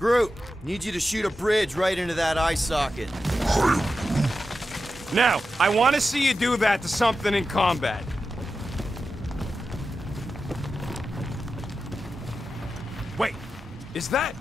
Groot, need you to shoot a bridge right into that eye socket. Now, I want to see you do that to something in combat. Wait, is that...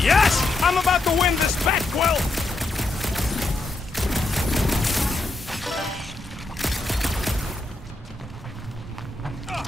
Yes! I'm about to win this bet, Quill!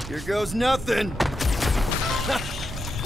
Here goes nothing.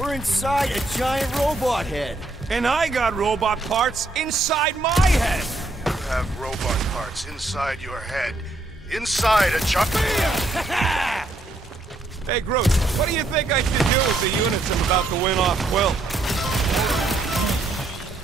We're inside a giant robot head. And I got robot parts inside my head! You have robot parts inside your head. Inside a chopper. Hey, Groot, what do you think I should do with the units I'm about to win off Quill?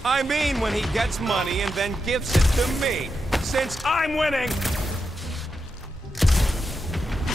I mean when he gets money and then gives it to me, since I'm winning.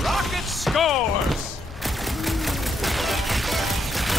Rocket scores!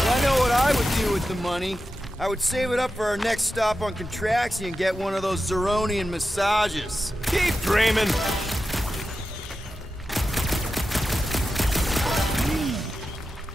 Well, I know what I would do with the money. I would save it up for our next stop on Contraxia and get one of those Zeronian massages. Keep dreaming.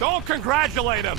Don't congratulate him.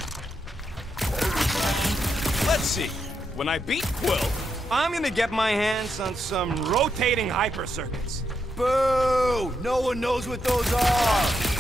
Let's see. When I beat Quill, I'm gonna get my hands on some rotating hyper circuits. Boo! No one knows what those are!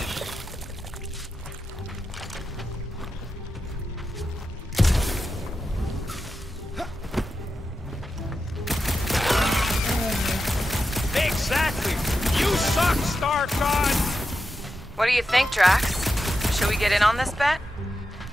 What do you think, Drax? Should we get in on this bet?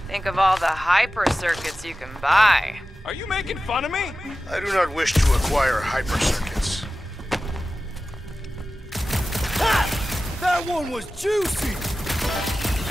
Think of all the hyper circuits you can buy. Are you making fun of me? I do not wish to acquire hyper circuits. Ha! That one was juicy!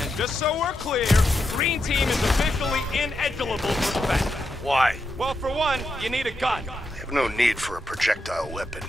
And just so we're clear, Green Team is officially ineligible for the bet. Why? Well, for one, you need a gun. I have no need for a projectile weapon.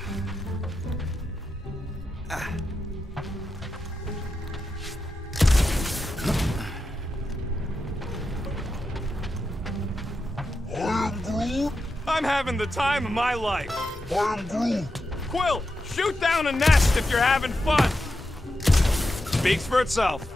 Ah. I'm Groot. I'm having the time of my life. I am Groot. Quill, shoot down a nest if you're having fun. Speaks for itself.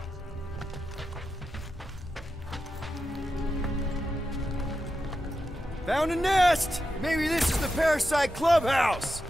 Found a nest! Maybe this is the Parasite Clubhouse!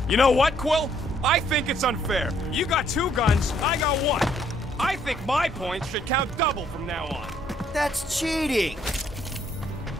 You know what, Quill? I think it's unfair. You got two guns, I got one. I think my points should count double from now on. That's cheating!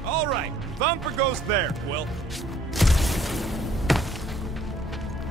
All right, Thumper goes there, Quill.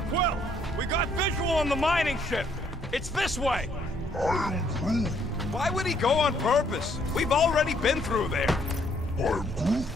Quill, we got visual on the mining ship. It's this way. I am Groot. Why would he go on purpose? We've already been through there. I am Groot.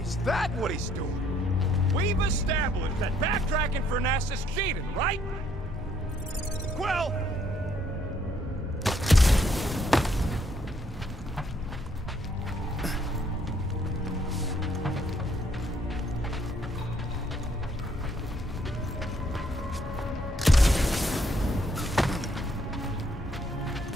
Is that what he's doing? We've established that backtracking for Ness is cheating, right? Quill!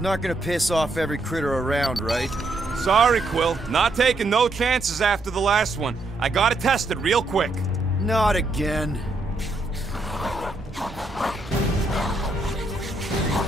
It's not gonna piss off every critter around, right? Sorry, Quill. Not taking no chances after the last one. I gotta test it real quick. Not again.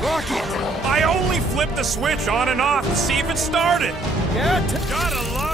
Rocket! I only flipped the switch on and off to see if it started. Yeah, Gotta love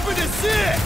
pumping a zit!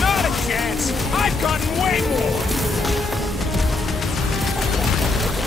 Not a chance. I've gotten way more.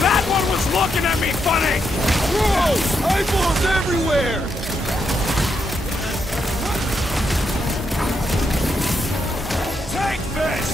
That one was looking at me funny. Gross! Eyeballs everywhere! Take this.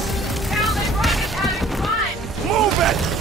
Cal, they rocket having fun! Move it.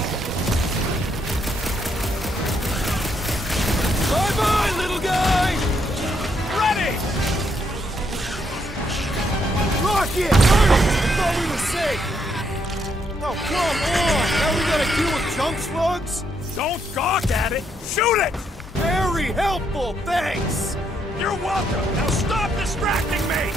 Rocket! I thought we were safe! Oh, come on! Now we gotta deal with jump slugs? Don't gawk at it. Shoot it. Very helpful, thanks! You're welcome. Now stop distracting me!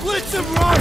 Blitz him, Rocket!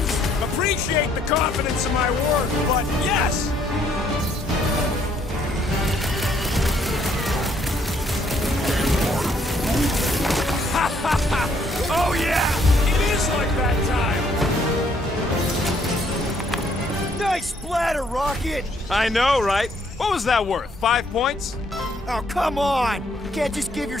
I know, right? What was that worth? Five points? Oh, come on! You can't just give your...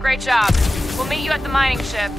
Great job. We'll meet you at the mining ship.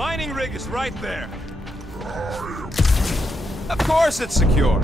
Mining rig is right there. Of course it's secure.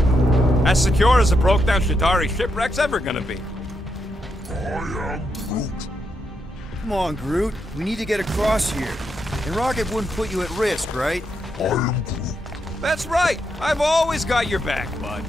As secure as a broke-down Chitauri shipwreck's ever gonna be. Come on, Groot. We need to get across here. And Rocket wouldn't put you at risk, right? That's right. I've always got your back, bud.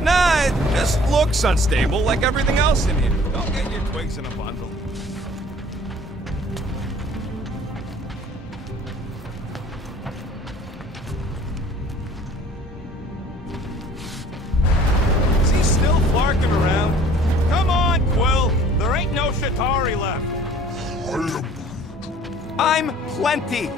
Nah, it just looks unstable like everything else in here. Don't get your twigs in a bundle.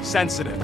Sensitive.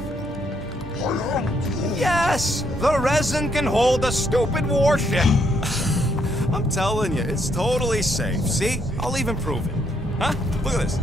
Yes, the resin can hold a stupid warship. I'm telling you, it's totally safe. See? I'll even prove it. Huh? Look at this.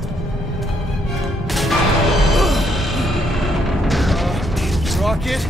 Rocket?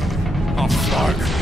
Oh, fuck.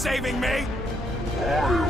Saving me! I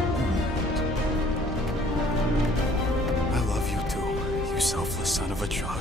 love you too, you selfless son of a truck.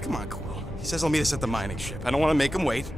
Come on, Quill. He says he'll meet us at the mining ship. I don't want to make him wait.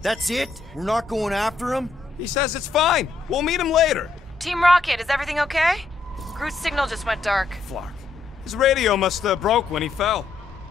That's it? We're not going after him? He says it's fine. We'll meet him later. Team Rocket, is everything okay? Groot's signal just went dark. Flark. His radio must have broke when he fell.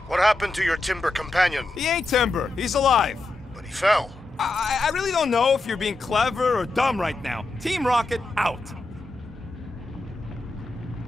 What happened to your timber companion? He ain't Timber. He's alive. But he fell. I, I really don't know if you're being clever or dumb right now. Team Rocket, out.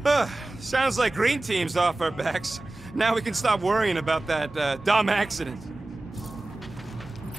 Uh, sounds like Green Team's off our backs. Now we can stop worrying about that uh, dumb accident.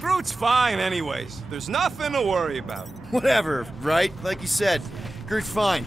Groot's fine anyways. There's nothing to worry about. Whatever, right? Like you said, Groot's fine.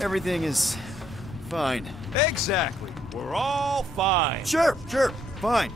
Everything is fine. Exactly. We're all fine. Sure, sure, fine.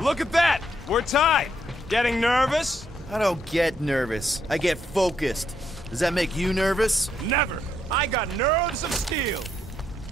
Look at that! We're tied! Getting nervous? I don't get nervous. I get focused. Does that make you nervous? Never! I got nerves of steel!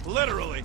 Literally.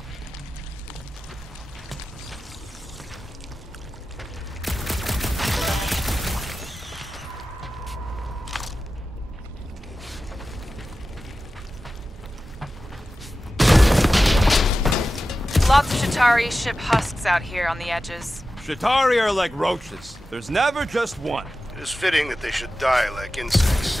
Lots of Chitauri ship husks out here on the edges. Chitauri are like roaches. There's never just one. It is fitting that they should die like insects.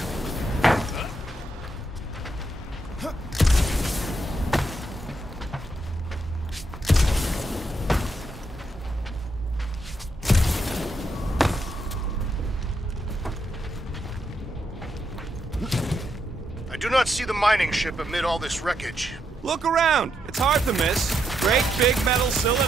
I do not see the mining ship amid all this wreckage. Look around. It's hard to miss. Great big metal cylinder.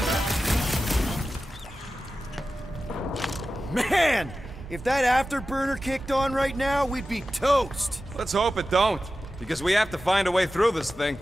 Man! If that afterburner kicked on right now, we'd be toast. Let's hope it don't. Because we have to find a way through this thing.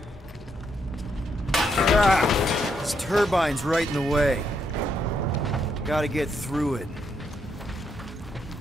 Ah, this turbine's right in the way. Gotta get through it.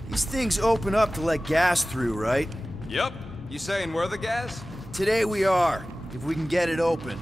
These things open up to let gas through, right? Yep. You saying we're the gas? Today we are, if we can get it open.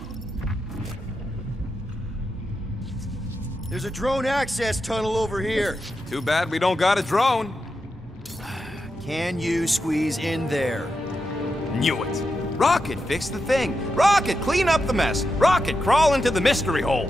There's a drone access tunnel over here. Too bad we don't got a drone. Can you squeeze in there? Knew it. Rocket, fix the thing. Rocket, clean up the mess. Rocket, crawl into the mystery hole.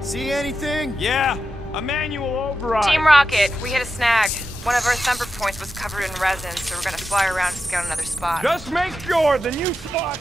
See anything? Yeah, a manual override. Team Rocket, we hit a snag. One of our thumper points was covered in resin, so we're gonna fly around and scout another spot. Just make sure the new spot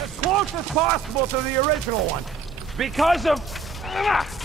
as close as possible to the original one. Because of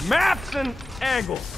maps and angles.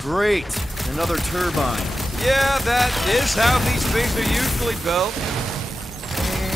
Great. Another turbine. Yeah, that is how these things are usually built.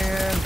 And...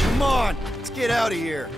Come on, let's get out of here.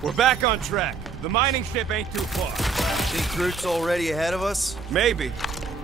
We're back on track. The mining ship ain't too far. Think Groot's already ahead of us? Maybe.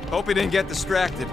Hope he didn't get distracted.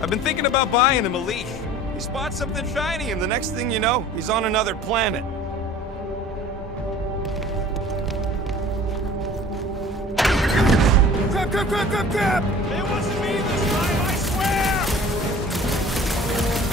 I've been thinking about buying him a leash. He spots something shiny, and the next thing you know, he's on another planet. Crap, crap, crap, crap, crap! It wasn't me this time, I swear!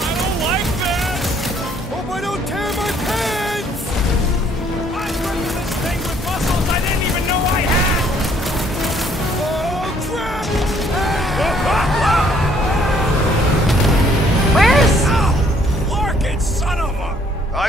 I don't like this! Hope I don't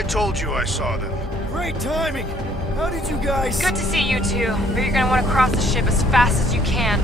I told you I saw them. Great timing! How did you guys... Good to see you two, but you're gonna want to cross the ship as fast as you can.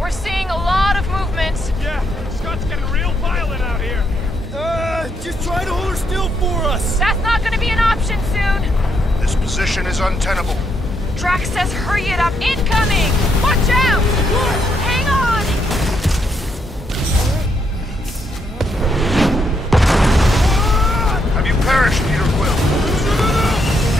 We're seeing a lot of movement. Yeah, Scott's getting real violent out here. Uh, just try to hold her still for us! That's not gonna be an option soon. This position is untenable. Drax says hurry it up. Incoming! Watch out! Hang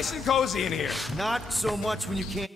nice and cozy in here. Not so much when you can't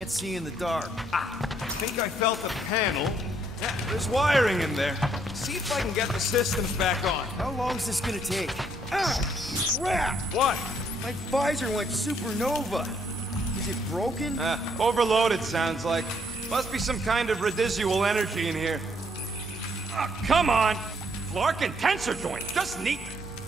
can't see in the dark. I think I felt the panel. Yeah, there's wiring in there. See if I can get the systems back on. How long is this gonna take? Ah, crap! What? My visor went supernova. Is it broken? Uh, overloaded, sounds like. Must be some kind of residual energy in here. Ah, come on! Clark and tensor joint, just neat.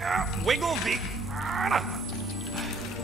Uh, wiggle the...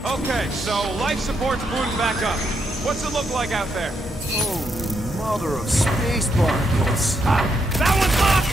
Okay, so life support's booting back up. What's it look like out there? Oh, mother of space barnacles. Ah, that one's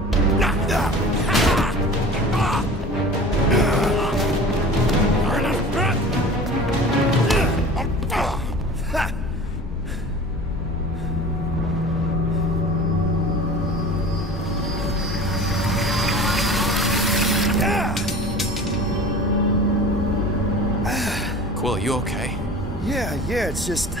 it's just.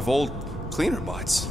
Of old cleaner bots.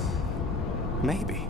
Maybe.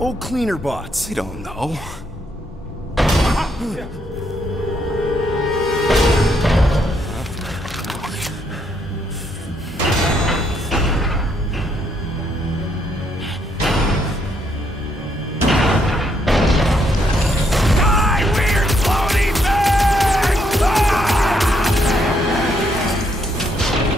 Old cleaner bots. We don't know.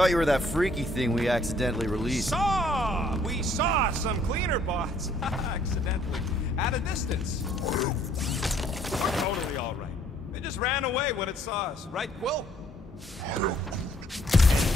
thought you were that freaky thing we accidentally released. Saw! We saw some cleaner bots. Accidentally. At a distance. We're totally alright. They just ran away when it saw us, right, Quill? And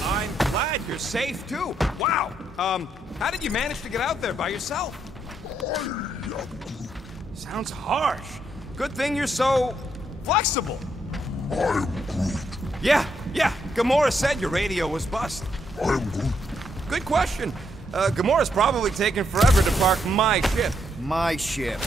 I'm glad you're safe too. Wow. Um, how did you manage to get out there by yourself? Sounds harsh. Good thing you're so flexible. I agree. Yeah, yeah. Gamora said your radio was bust. Good question. Uh, Gamora's probably taken forever to park my ship. My ship.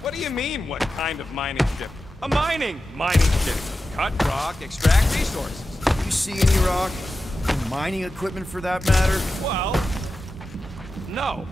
What do you mean, what kind of mining ship? A mining mining ship. Cut rock, extract resources. You see any rock? Mining equipment for that matter? Well, no.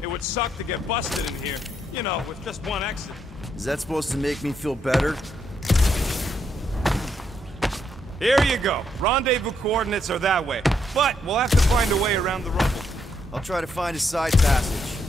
It would suck to get busted in here. You know, with just one exit. Is that supposed to make me feel better? Here you go. Rendezvous coordinates are that way. But we'll have to find a way around the rubble. I'll try to find a side passage.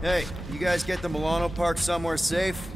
Hey, you guys get the Milano parked somewhere safe?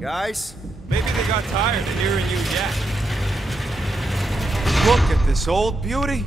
Guys? Maybe they got tired of hearing you yet. Look at this old beauty.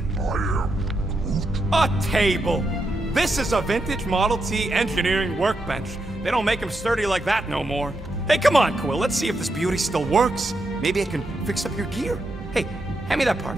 A table. This is a vintage Model T engineering workbench. They don't make them sturdy like that no more. Hey, come on, Quill. Let's see if this beauty still works. Maybe I can fix up your gear. Hey, hand me that part.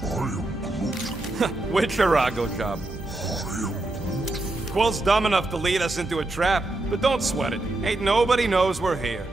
Witcherago job. Quill's dumb enough to lead us into a trap, but don't sweat it. Ain't nobody knows we're here.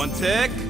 One tick.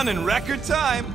Done in record time.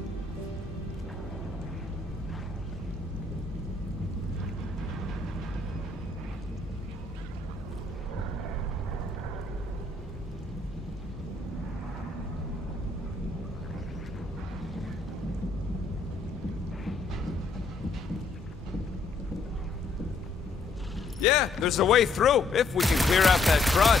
Yeah, there's a way through, if we can clear out that crud.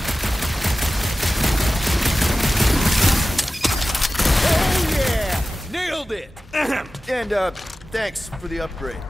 Oh yeah! Nailed it! and, uh, thanks for the upgrade.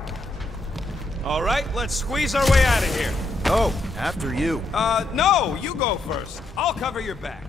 All right, let's squeeze our way out of here. Oh, after you. Uh, no, you go first. I'll cover your back.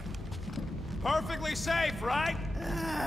Perfectly safe, right?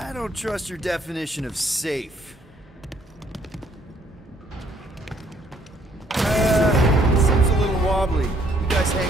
I don't trust your definition of safe.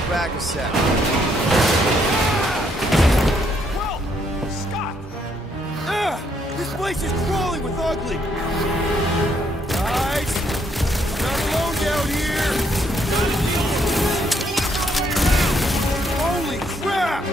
Back a sec. Well, Scott! Ah! This place is crawling with ugly! Guys! Not alone down here! Holy crap!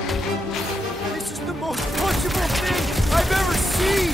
This is the most punchable thing I've ever seen!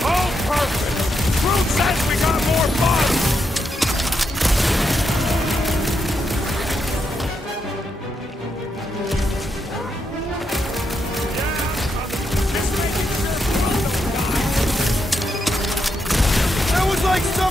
Oh, perfect! Groot says we got more fun!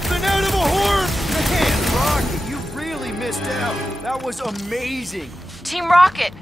Something out of a horror! Man, Rocket, you really missed out. That was amazing. Team Rocket!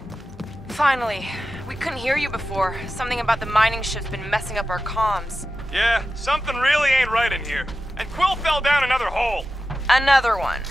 Finally. We couldn't hear you before. Something about the mining ship's been messing up our comms. Yeah, something really ain't right in here. And Quill fell down another hole. Another one.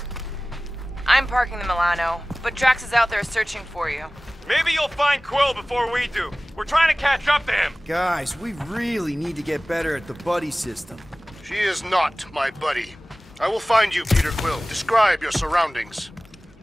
I'm parking the Milano, but Drax is out there searching for you. Maybe you'll find Quill before we do. We're trying to catch up to him. Guys, we really need to get better at the buddy system. She is not my buddy. I will find you, Peter Quill. Describe your surroundings.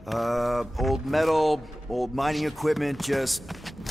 Uh, old metal, old mining equipment, just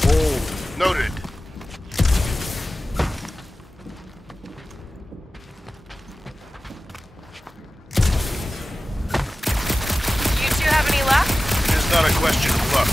old. Noted. You two have any left? It is not a question of luck.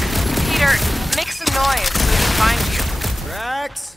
Peter, make some noise so we can find you. Drax?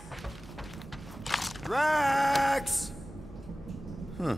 Drax! Huh.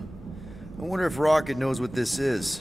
I wonder if Rocket knows what this is.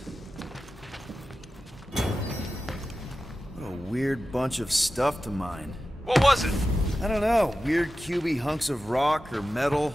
What a weird bunch of stuff to mine. What was it? I don't know. Weird cubey hunks of rock or metal.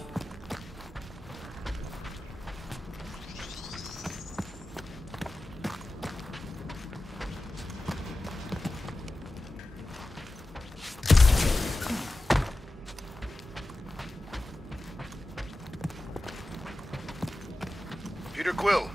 Quill.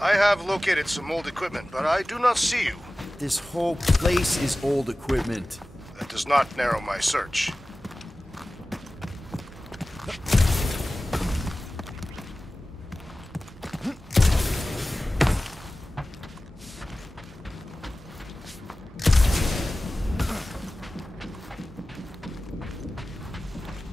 I have located some old equipment, but I do not see you. This whole place is old equipment. That does not narrow my search.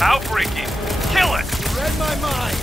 Outbreaking! Kill it! Read my mind!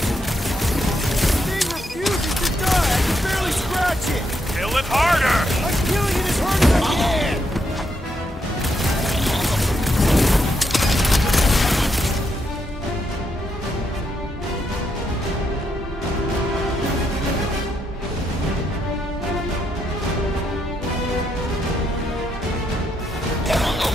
This thing refuses to die! I can barely scratch it! Kill it harder! I'm killing it as hard as I can!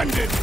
Ended!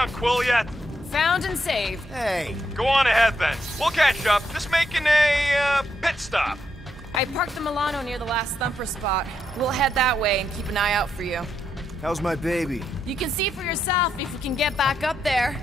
Found Quill yet? Found and saved. Hey, Go on ahead then. We'll catch up. Just making a uh, pit stop. I parked the Milano near the last thumper spot. We'll head that way and keep an eye out for you. how's my baby? You can see for yourself if we can get back up there.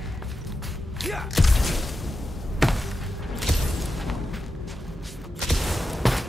Yeah.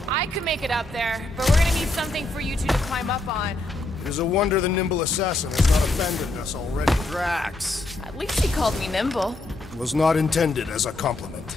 I could make it up there, but we're gonna need something for you two to climb up on. It is a wonder the nimble assassin has not offended us already. Drax. At least he called me nimble. Was not intended as a compliment.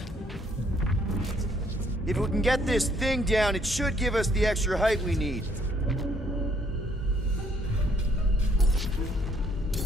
If we can get this thing down, it should give us the extra height we need.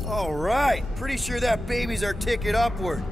All right, pretty sure that baby's our ticket upward.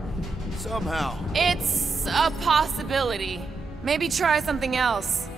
Somehow. It's a possibility. Maybe try something else.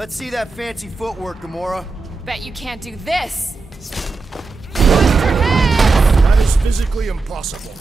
Let's see that fancy footwork, Gamora. Bet you can't do this. Put your head! That is physically impossible.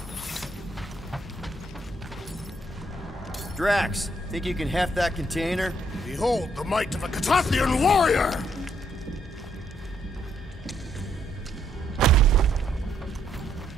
Drax, think you can heft that container? Behold the might of a Catathian warrior!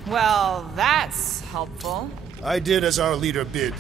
Well, that's helpful. I did as our leader bid.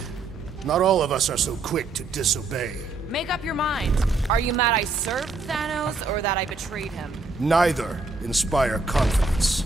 Not all of us are so quick to disobey. Make up your mind. Are you mad I served Thanos or that I betrayed him? Neither inspire confidence.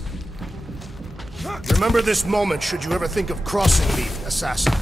Remember this moment should you ever think of crossing me, assassin.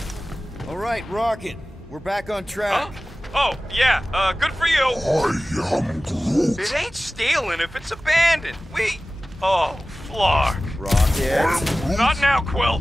All right, Rocket. We're back on track. Huh? Oh, yeah, uh, good for you. I am Groot. It ain't stealing if it's abandoned. We. Oh, Flark. Rocket. Not now, Quill.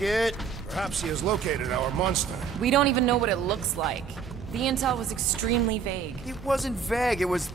Rocket! Perhaps he has located our monster. We don't even know what it looks like. The intel was extremely vague. It wasn't vague, it was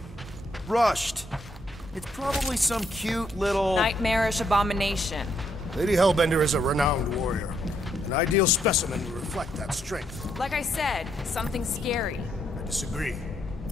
rushed. It's probably some cute little... Nightmarish abomination. Lady Hellbender is a renowned warrior. An ideal specimen to reflect that strength. Like I said, something scary. I disagree.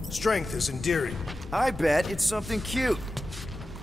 Strength is endearing. I bet it's something cute.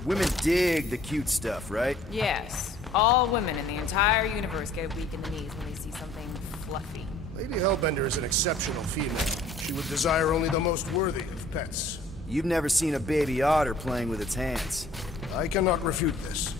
Women dig the cute stuff, right? Yes. All women in the entire universe get weak in the knees when they see something fluffy. Lady Hellbender is an exceptional female. She would desire only the most worthy of pets. You've never seen a baby otter playing with its hands. I cannot refute this.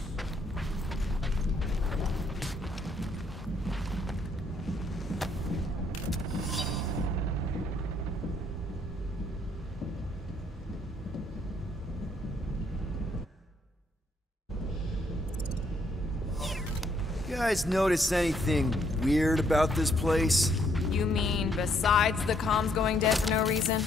You guys notice anything weird about this place? You mean besides the comms going dead for no reason?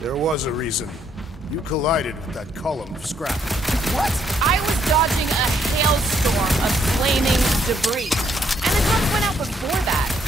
There was a reason. You collided with that column of scrap. What? I was dodging a hailstorm of flaming debris. And the guns went out before that.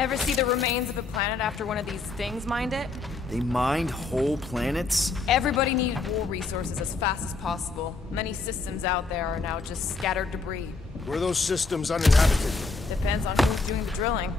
Ever see the remains of a planet after one of these things mined it? They mined whole planets? Everybody needed war resources as fast as possible. Many systems out there are now just scattered debris. Were those systems uninhabited? Depends on who's doing the drilling.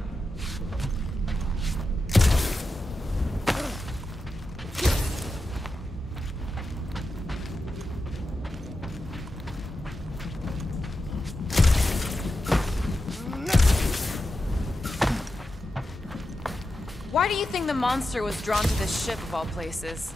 Why do you think the monster was drawn to this ship of all places?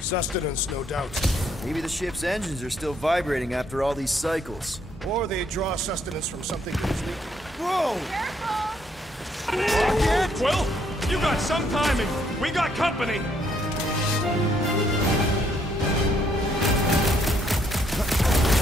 Sustenance, no doubt. Maybe the ship's engines are still vibrating after all these cycles. Or they draw sustenance from something that is leaking. Whoa! Quill, you got some timing. We got company.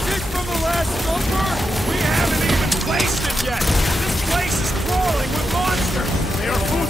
This from the last number? We haven't even placed it yet. This place is crawling with monsters. They are food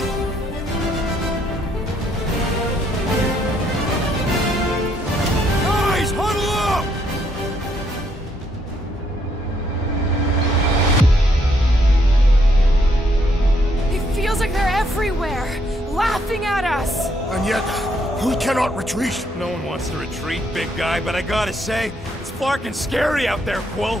say, it's flarkin' scary out there, Quill.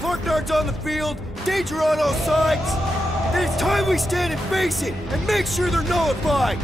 Larknard's on the field, danger on all sides. Then it's time we stand and face it, and make sure they're nullified.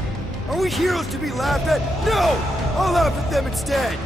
Are we heroes to be laughed at? No! I'll laugh at them instead.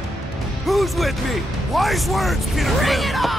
Who's with me? Wise words, Peter Bring Grimm. it on!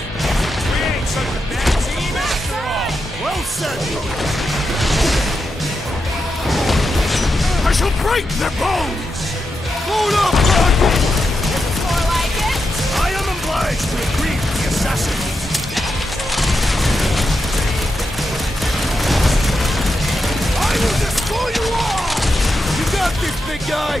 Guy!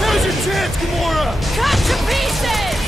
Now's your chance, Gamora! Cut to pieces!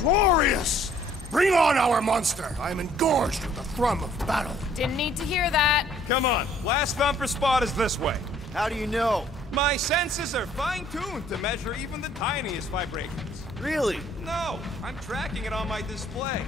Glorious! Bring on our monster. I am engorged with the thrum of battle. Didn't need to hear that. Come on, last thumper spot is this way. How do you know? My senses are fine-tuned to measure even the tiniest vibrations. Really? No, I'm tracking it on my display.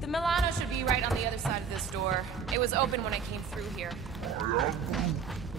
The Milano should be right on the other side of this door. It was open when I came through here.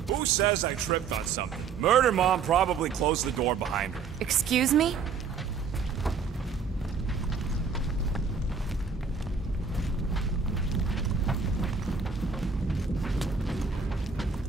Who says I tripped on something? Murder Mom probably closed the door behind her. Excuse me?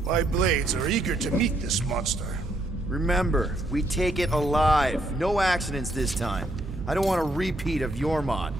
My blades are eager to meet this monster. Remember, we take it alive. No accidents this time. I don't want a repeat of your mod.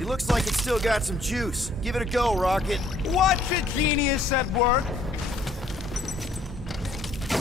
It looks like it's still got some juice. Give it a go, Rocket. Watch a genius at work.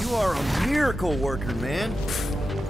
You are a miracle worker, man.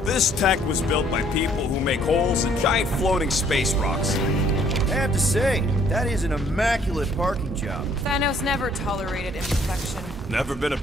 This tech was built by people who make holes in giant floating space rocks. I have to say, that is an immaculate parking job. Thanos never tolerated imperfection. Never been a.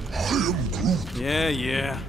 Yeah, yeah.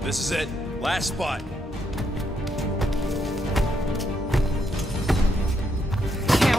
This is it. Last spot.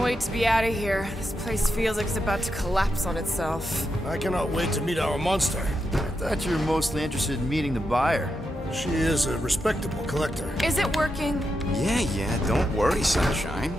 Can't wait to be out of here. This place feels like it's about to collapse on itself. I cannot wait to meet our monster. I thought you were mostly interested in meeting the buyer. She is a respectable collector. Is it working? Yeah, yeah, don't worry, Sunshine.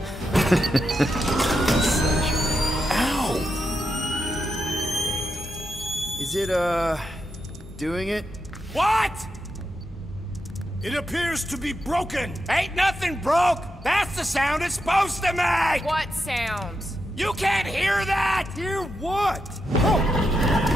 Ow! Is it, uh, doing it? What? It appears to be broken! Ain't nothing broke! That's the sound it's supposed to make! What sound? You can't hear that! Hear what? Our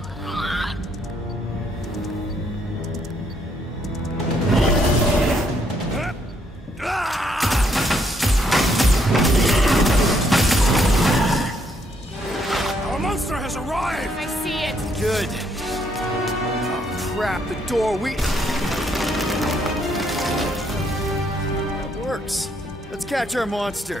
catch our monster.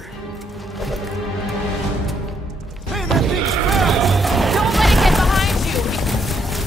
Hey, that thing's fast! Don't let it get behind you.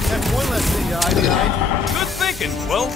That's one less thing to hide behind. Good thinking, Will.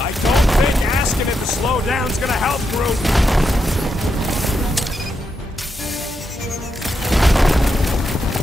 I don't think asking it to slow down's gonna help, Groot.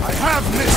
I have missed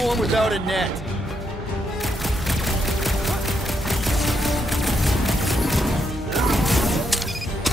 Perform without a net.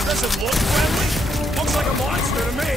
Doesn't look friendly. Looks like a monster to me.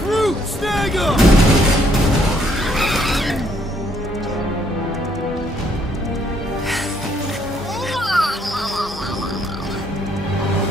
Groot, snag!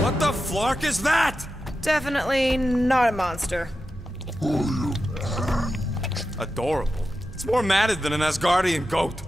What the flark is that? Definitely not a monster. Adorable. It's more matted than an Asgardian goat.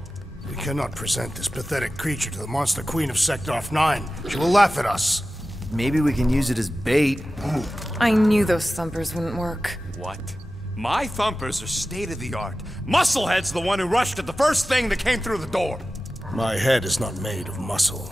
We cannot present this pathetic creature to the monster queen of Sector 9. She will laugh at us. Maybe we can use it as bait. I knew those thumpers wouldn't work. What? My thumpers are state of the art. Musclehead's the one who rushed at the first thing that came through the door. My head is not made of muscle.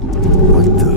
What the?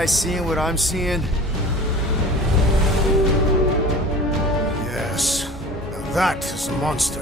Guys seeing what I'm seeing? Yes. Now that is a monster.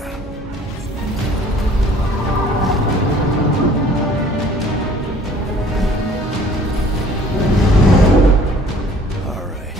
All right.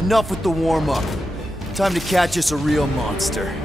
Enough with the warm up. Time to catch us a real monster.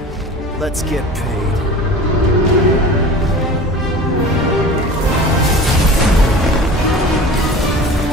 Let's get paid.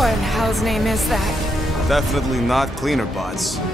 What in hell's name is that? Definitely not cleaner bots. Watch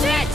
it!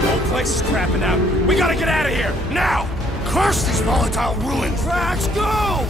The whole place is crapping out. We gotta get out of here, now! Curse these volatile ruins! Tracks, go!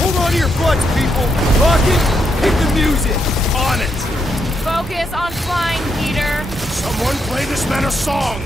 Hold on to your butts, people! Rocket, Hit the music! On it! Focus on flying, Peter! Someone play this man a song!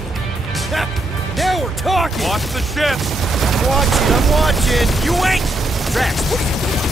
now we're talking! Watch the ship! I'm watching, I'm watching! You ain't! Drax, what are you doing?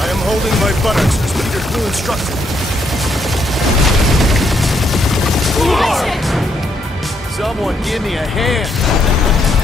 I am holding my buttocks as Peter Blue instructed. Someone give me a hand!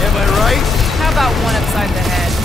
Am I right? How about one upside the head?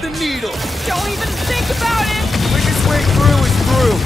Thread the needle. Don't even think about it! Quickest way through is through.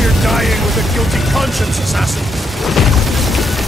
You're dying with a guilty conscience, assassin.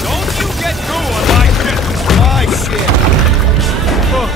Don't you get through on my ship! My shit. Oh,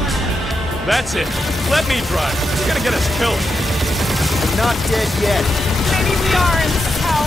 that's it. Let me drive. You're gonna get us killed. I'm not dead yet. Maybe we are in this hell.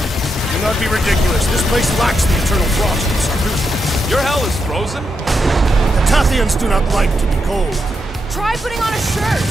Do not be ridiculous. This place lacks the eternal frost of Sarduth. Your hell is frozen? The Tathians do not like to be cold. Try putting on a shirt.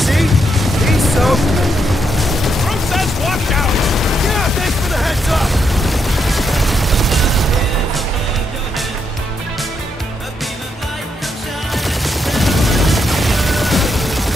See? He's so. Crew says watch out! Yeah, thanks for the heads up.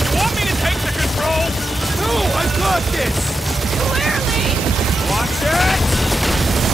You want me to take the control? No, I got this. Clearly! Watch it!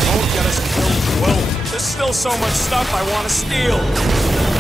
Don't get us killed, Quill. There's still so much stuff I want to steal.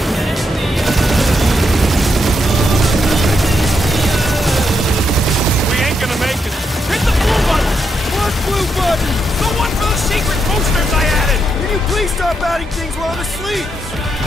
Blue button? The one for the secret boosters I added! Can you please stop adding things while I'm asleep?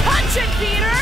Punch it, Peter!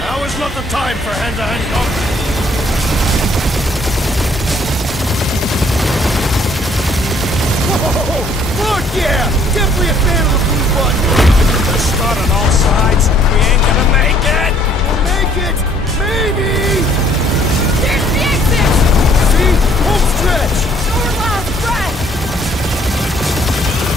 Now is not the time for hand-to-hand combat.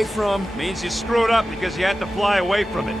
Away from. Means you screwed up because you had to fly away from it.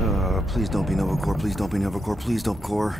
Uh, please don't be Nova Corps, please don't be Nova Corps, please don't Corps.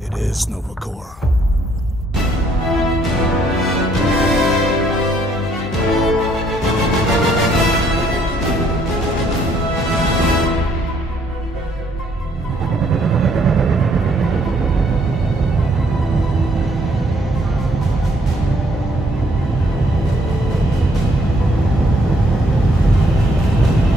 It is Nova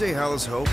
say Hallis Hope?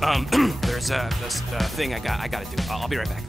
Um, there's uh, this uh, thing I got. I gotta do. I'll, I'll be right back.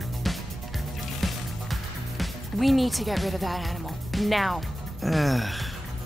We need to get rid of that animal. Now.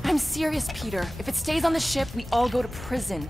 I'm serious, Peter. If it stays on the ship, we all go to prison.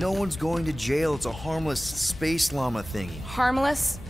No one's going to jail. It's a harmless space llama thingy. Harmless?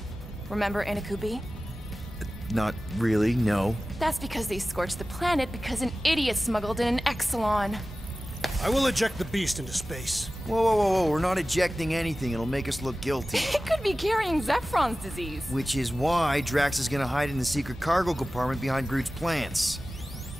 Remember Inakubi? Not really, no. That's because they scorched the planet because an idiot smuggled in an Exelon. I will eject the beast into space. Whoa, whoa, whoa, whoa. We're not ejecting anything. It'll make us look guilty. It could be carrying Zephron's disease. Which is why Drax is gonna hide in the secret cargo compartment behind Groot's plants.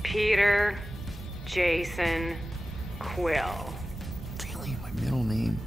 Peter, Jason, Quill. Really? My middle name?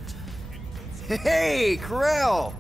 Hey, Ko-Rel!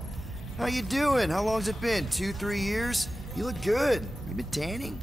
How you doing? How long's it been? Two, three years? You look good. You been tanning?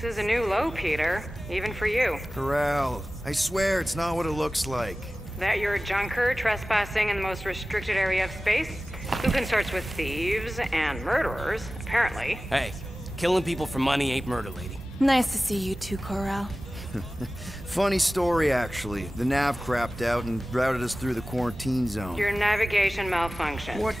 This is a new low, Peter. Even for you. Ko-Rel, I swear it's not what it looks like. That you're a junker trespassing in the most restricted area of space? Who consorts with thieves and murderers, apparently. Hey, killing people for money ain't murder, lady. Nice to see you too, Ko-Rel. Funny story, actually. The nav crapped out and routed us through the quarantine zone. Your navigation malfunctioned. What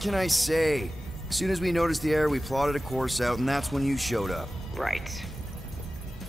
can I say? As soon as we noticed the error, we plotted a course out, and that's when you showed up. Right.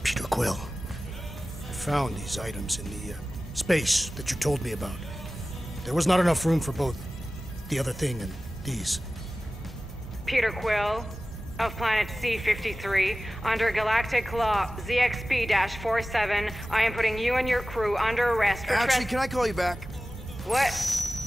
Peter Quill. I found these items in the uh, space that you told me about. There was not enough room for both the other thing and these. Peter Quill, of planet C-53 under Galactic Law ZXP-47. I am putting you and your crew under arrest for Actually, tres- can I call you back? What?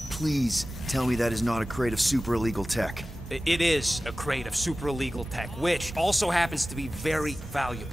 Please tell me that is not a crate of super illegal tech. It is a crate of super illegal tech, which also happens to be very valuable.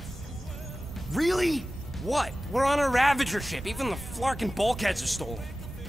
Really? What? We're on a Ravager ship. Even the Flarkin bulkheads are stolen.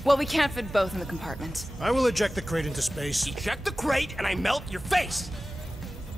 Well, we can't fit both in the compartment. I will eject the crate into space. Eject the crate and I melt your face!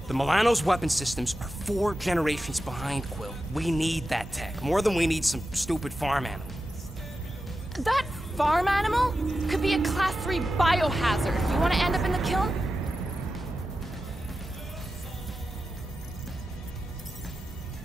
The Milano's weapon systems are four generations behind, Quill. We need that tech, more than we need some stupid farm animal. That farm animal could be a class 3 biohazard. You want to end up in the kiln?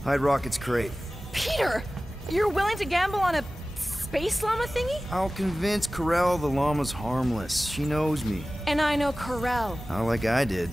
Hide Rocket's crate. Peter! You're willing to gamble on a space llama thingy? I'll convince Ko-Rel the llama's harmless. She knows me. And I know Ko-Rel. Not like I did.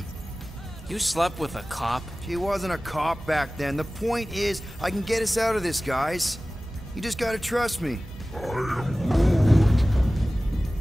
You slept with a cop? She wasn't a cop back then. The point is, I can get us out of this, guys. You just gotta trust me.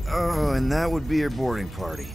Oh, and that would be your boarding party.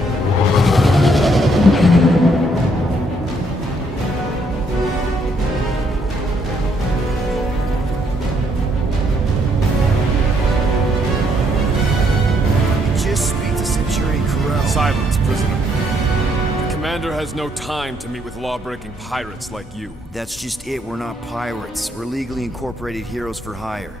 Time to meet with law-breaking pirates like you. That's just it. We're not pirates. We're legally incorporated heroes for hire.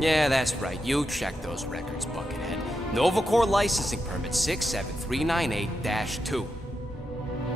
Yeah, that's right. You check those records, Buckethead. Nova Corps licensing permit 67398-2.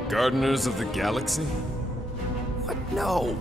Gardeners of the Galaxy? What? No.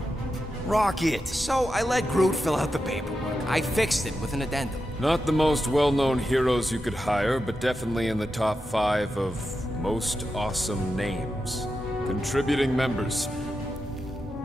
Rocket. So I let Groot fill out the paperwork. I fixed it with an addendum. Not the most well-known heroes you could hire, but definitely in the top five of most awesome names. Contributing members.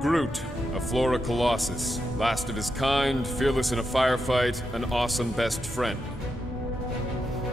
Groot, a Flora Colossus. Last of his kind, fearless in a firefight, an awesome best friend.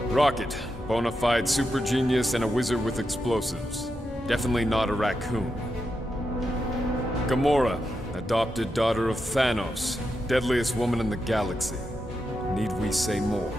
Rocket, bona fide super genius and a wizard with explosives. Definitely not a raccoon. Gamora, adopted daughter of Thanos, deadliest woman in the galaxy. Need we say more?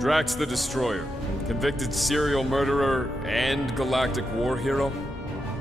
Drax the Destroyer, convicted serial murderer and galactic war hero,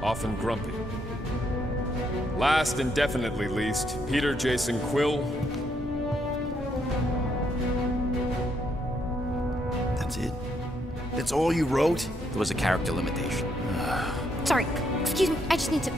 often grumpy. Last and definitely least, Peter Jason Quill, That's it? That's all you wrote? There was a character limitation. Sorry, excuse me, I just need to.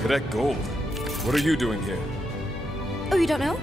Cadet Gold. What are you doing here? Oh, you don't know?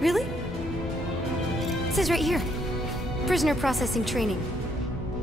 Really? It says right here Prisoner Processing Training.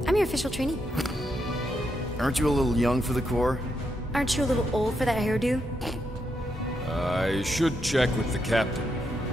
I'm your official trainee. Aren't you a little young for the Corps? Aren't you a little old for that hairdo? I should check with the captain.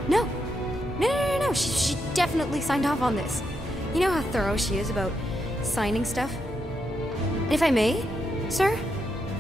No. No, no, no, no. She, she definitely signed off on this. You know how thorough she is about signing stuff? If I may, sir,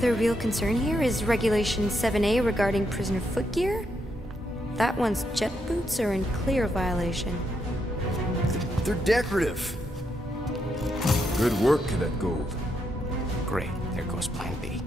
the real concern here is Regulation 7A regarding prisoner footgear. That one's jet boots are in clear violation. They're decorative. Good work, Cadet Gold. Great. There goes Plan B.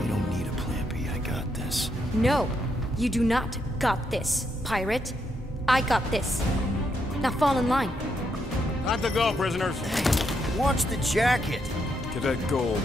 We don't need a plan B. I got this. No, you do not got this, pirate. I got this. Now fall in line. Time to go, prisoners. Watch the jacket. Cadet Gold.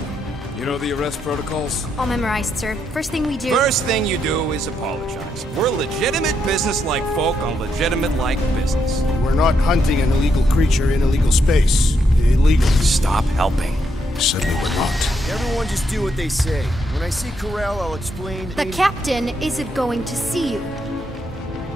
You know the arrest protocols? All memorized, sir. First thing we do. First thing you do is apologize. We're legitimate business-like folk on legitimate-like business. We're not hunting an illegal creature in illegal space. Illegal. Stop helping. Said we were not. Everyone just do what they say. When I see Ko-Rel, I'll explain. The captain isn't going to see you.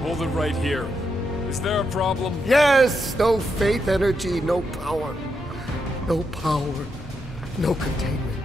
Hold it right here. Is there a problem? Yes, no faith energy, no power. No power, no containment.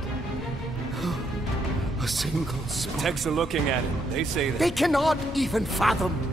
A single spark. The Techs are looking at it. They say that. They cannot even fathom.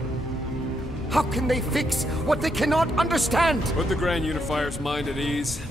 How can they fix what they cannot understand? Put the Grand Unifier's mind at ease.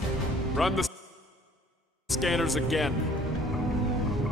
Run the scanners again.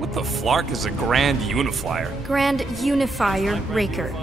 What the flark is a Grand Unifier? Grand Unifier Raker,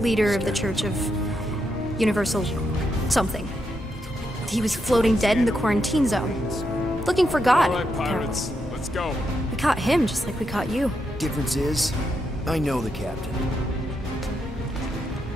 leader of the Church of Universal something. He was floating dead in the quarantine zone, looking for God. All right, apparently. pirates. Let's go. We caught him just like we caught you. Difference is, I know the captain.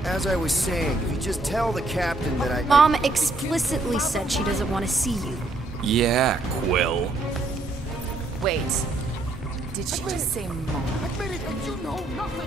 As I was saying, if you just tell the captain that I... Mom explicitly said she doesn't want to see you. Yeah, Quill. Wait. Did she just say mom?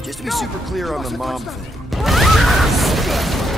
Just to be super clear on the mom thing. Ah!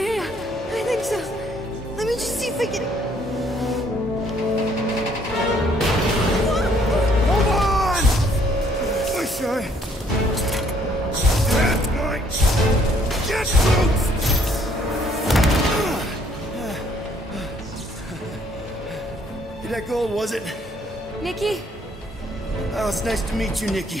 Oh, it's nice to meet you, Nikki.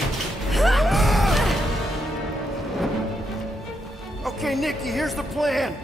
Okay, Nikki, here's the plan.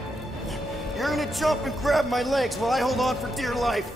You're gonna jump and grab my legs while I hold on for dear life.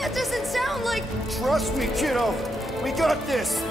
That doesn't sound like. Trust me, kiddo. We got this.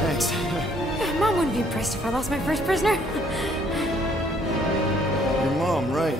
Thanks. Mom wouldn't be impressed if I lost my first prisoner. Your mom, right?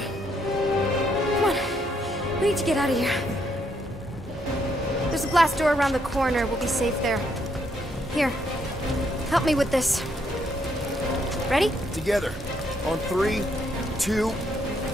Come on. We need to get out of here. There's a glass door around the corner. We'll be safe there. Here. Help me with this. Ready? Together. On three, two,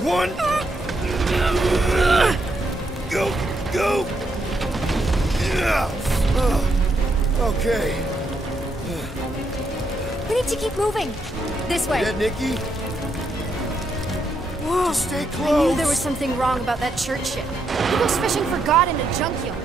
one. Ah! Go, go. Okay. We need to keep moving. This way. Yeah, Nikki. Whoa. Just stay I knew there was something wrong about that church ship. Who goes fishing for God in a junkyard?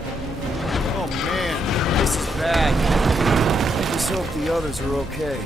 Oh man, this is bad. I just hope the others are okay.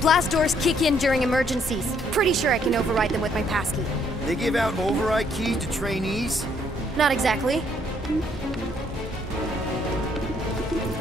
Blast doors kick in during emergencies. Pretty sure I can override them with my passkey. They give out override keys to trainees. Not exactly.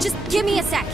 Just give me a sec.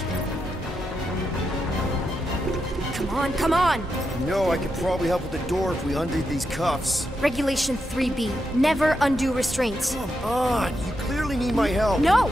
Come on, come on! You know, I could probably help with the door if we undid these cuffs. Regulation 3B. Never undo restraints. Come on, you clearly need my help. No!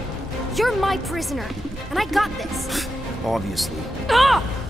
You're my prisoner, and I got this. Obviously. Ah!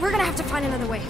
We're gonna have to find another way.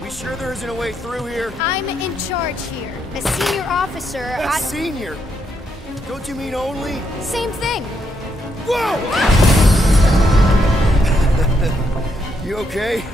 We sure there isn't a way through here? I'm in charge here. As senior officer, A I... senior? Don't you mean only? Same thing. Whoa! you okay?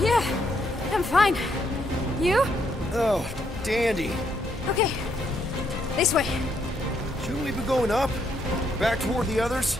Yeah, I'm fine. You? Oh, dandy. Okay. This way. Shouldn't we be going up? Back toward the others?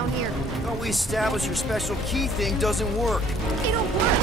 Down here. We established your special key thing doesn't work. It'll work.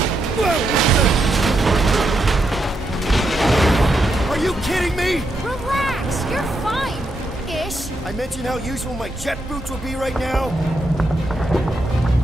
Are you kidding me? Relax. You're fine. Ish. I mentioned how useful my jet boots would be right now.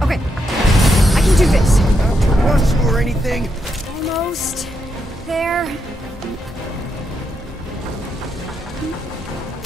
Okay. I can do this. Not rush you or anything. Almost. There.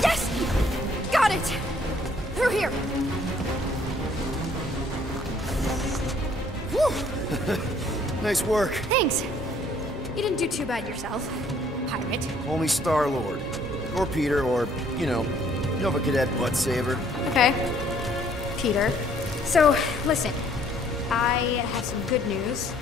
Yes! Got it! Through here. Nice work. Thanks. You didn't do too bad yourself. Pirate. Call me Star Lord. Or Peter, or, you know, Nova Cadet Butt Saver. Okay. Peter. So, listen. I have some good news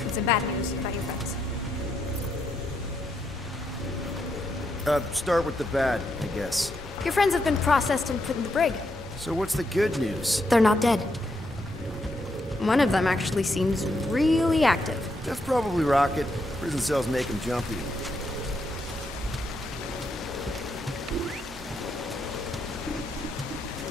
and some bad news about your friends. uh, start with the bad, I guess. Your friends have been processed and put in the brig. So what's the good news? They're not dead. One of them actually seems really active. That's probably Rocket. Prison cells make him jumpy.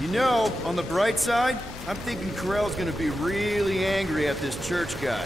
You know, on the bright side, I'm thinking Ko-Rel's gonna be really angry at this church guy.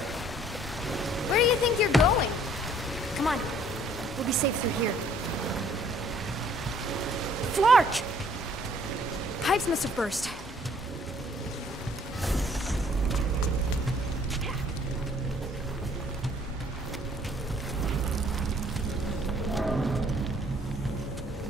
Where do you think you're going? Come on. We'll be safe through here. Flark! Pipes must have burst.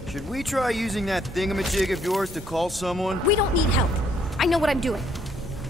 Should we try using that thingamajig of yours to call someone? We don't need help. I know what I'm doing.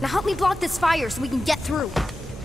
Now help me block this fire so we can get through.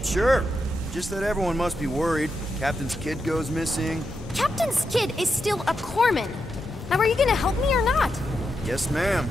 Sure. Just that everyone must be worried. Captain's kid goes missing. Captain's kid is still a corpsman. Now are you gonna help me or not? Yes, ma'am.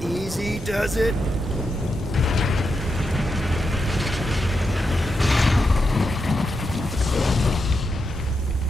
Easy does it.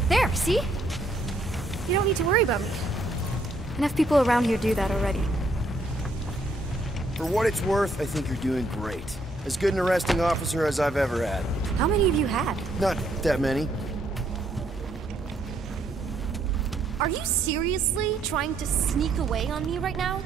There, see? You don't need to worry about me. Enough people around here do that already. For what it's worth, I think you're doing great. As good an arresting officer as I've ever had. How many have you had? Not that many. Are you seriously trying to sneak away on me right now?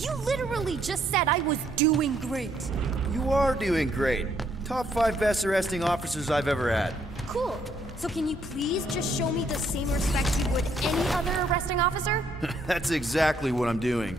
You literally just said I was doing great. You are doing great. Top five best arresting officers I've ever had. Cool. So can you please just show me the same respect you would any other arresting officer? That's exactly what I'm doing.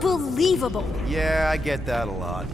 Unbelievable. Yeah, I get that a lot.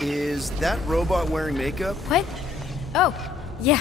Is that robot wearing makeup? What? Oh, yeah.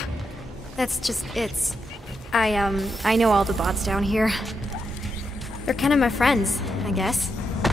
That's just it's. I um I know all the bots down here. They're kind of my friends, I guess.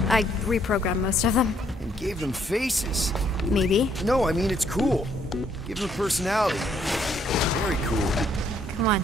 I reprogrammed most of them. And gave them faces. Maybe. No, I mean it's cool. Give them personality. Very cool. Come on,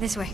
this way.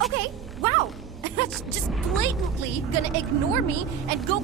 Okay, wow. That's just blatantly gonna ignore me and go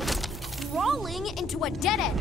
crawling into a dead end.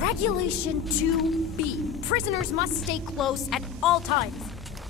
Regulation 2B. Prisoners must stay close at all times.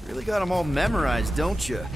Really got them all memorized, don't you?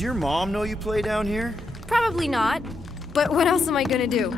Does your mom know you play down here? Probably not. But what else am I gonna do?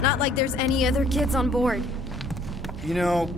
Not like there's any other kids on board. You know,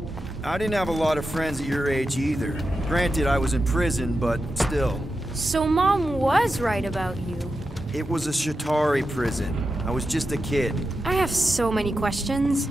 I didn't have a lot of friends at your age either. Granted, I was in prison, but still. So mom was right about you. It was a Chitauri prison. I was just a kid. I have so many questions.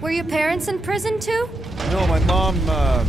Were your parents in prison too? No, my mom, uh,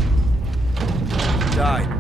died.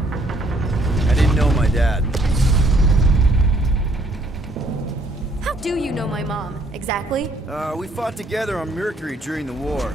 Do you know my mom, exactly? Uh, we fought together on Mercury during the war.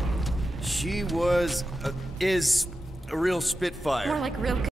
She was, uh, is, a real spitfire. More like real